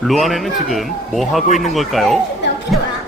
루안에는 지금 뭐 하고 있는 걸까요? 몇 킬로야?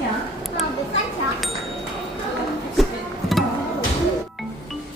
몇?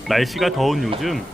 날씨가 더운 요즘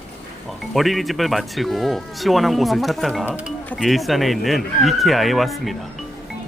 어, 어린이집을 마치고 시원한 곳을 찾다가 예산에 있는 이케아에 왔습니다.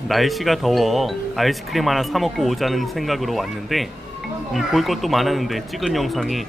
날씨가 더워 아이스크림 하나 사 먹고 오자는 생각으로 왔는데 음, 볼 것도 많았는데 찍은 영상이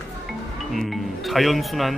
음, 자연순환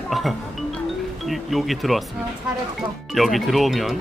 이- 여기 들어왔습니다. 잘했어. 여기 들어오면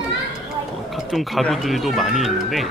어, 각종 가구들도 많이 있는데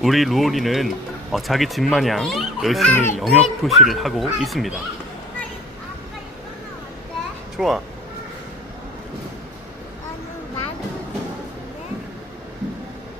우리 루오리는 어, 자기 집 마냥 열심히 영역 표시를 하고 있습니다. 좋아.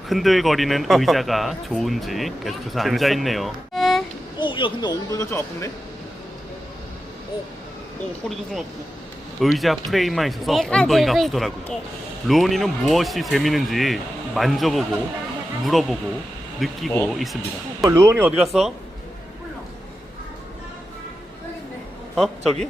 흔들거리는 의자가 좋은지 계속해서 앉아 있네요. 오, 야 근데 엉덩이가 좀 아픈데? 오, 오 허리도 좀 아프고. 의자 프레임만 있어서 엉덩이가 아프더라고요. 루온이는 무엇이 재미있는지 만져보고 물어보고 느끼고 있습니다. 루온이 어디 갔어? 어? 저기?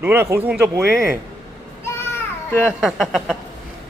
루온아 거기서 혼자 뭐해?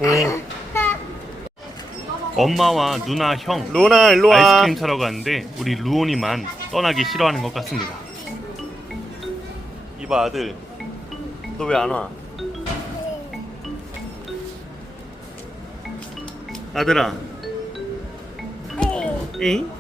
응. 엄마와 누나 형 루온아 일로 아이스크림 사러 갔는데 우리 루온이만 떠나기 싫어하는 것 같습니다. 이봐 아들 너 왜 안 와? 아들아 응?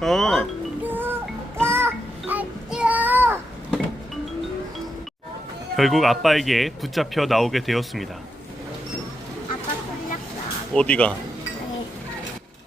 어 결국 아빠에게 붙잡혀 나오게 되었습니다. 아빠 풀렸어. 어디가?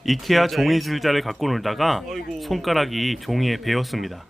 이케아 종이 줄자를 갖고 놀다가 손가락이 종이에 베었습니다.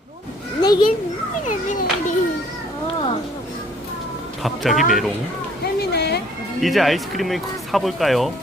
어. 갑자기 메롱. 햄이네. 이제 아이스크림을 사볼까요?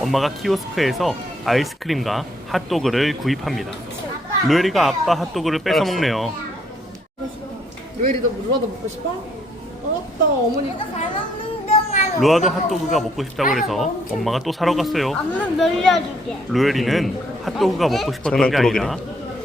엄마가 키오스크에서 아이스크림과 핫도그를 구입합니다. 루엘이가 아빠 핫도그를 뺏어 먹네요. 루엘이도 루아도 먹고 싶어? 어따 어머니. 잘 먹는 동안 루아도 핫도그가 먹고 싶다고 해서 엄마가 또 사러 갔어요. 엄마 놀려줄게. 루엘이는 핫도그가 먹고 싶었던 게 아니라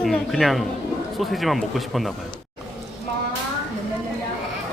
음, 그냥 소세지만 먹고 싶었나 봐요.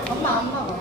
엄마 안 먹어.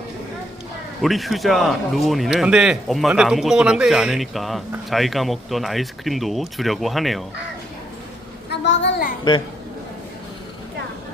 우리 휴자 루온이는 안 돼. 엄마가 안 돼, 아무것도 똥구멍은 안 먹지 돼. 않으니까 자기가 먹던 아이스크림도 주려고 하네요. 나 먹을래. 네.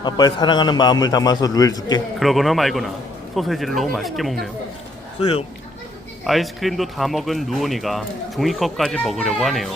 아빠의 사랑하는 마음을 담아서 루엘 줄게. 그러거나 말거나 소세지를 너무 맛있게 먹네요. 소요. 아이스크림도 다 먹은 루온이가 종이컵까지 먹으려고 하네요.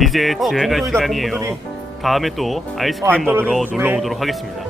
이제 어, 집에 갈 공돌이다, 시간이에요. 공돌이. 다음에 또 아이스크림 어, 안 먹으러 떨어져 놀러. 오도록 하겠습니다.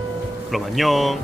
그럼 안녕.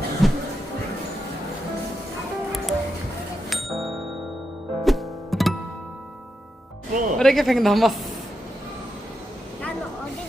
이렇게 백 남았어.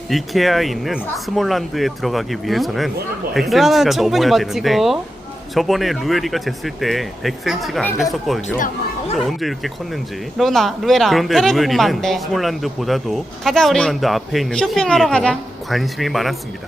이케아에 있는 스몰란드에 들어가기 위해서는 루아는 100cm가 충분히 넘어야 되는데. 저번에 루엘이가 쟀을 때 100cm가 안 됐었거든요. 근데 언제 이렇게 컸는지. 루나, 루에라. 그런데 테레비 보면 안 루엘이는 돼. 스몰란드보다도 가자, 우리. 스몰란드 앞에 있는 쇼핑하러 TV에 가자. 관심이 많았습니다.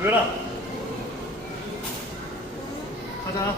루엘아, 가자.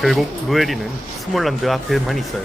결국 루엘이는 스몰란드 앞에만 있어요.